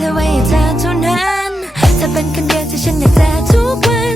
เธอไว้ใจเท่านั้นเธอเป็นคนเดียวที่ฉันอยากเจอทุกวัน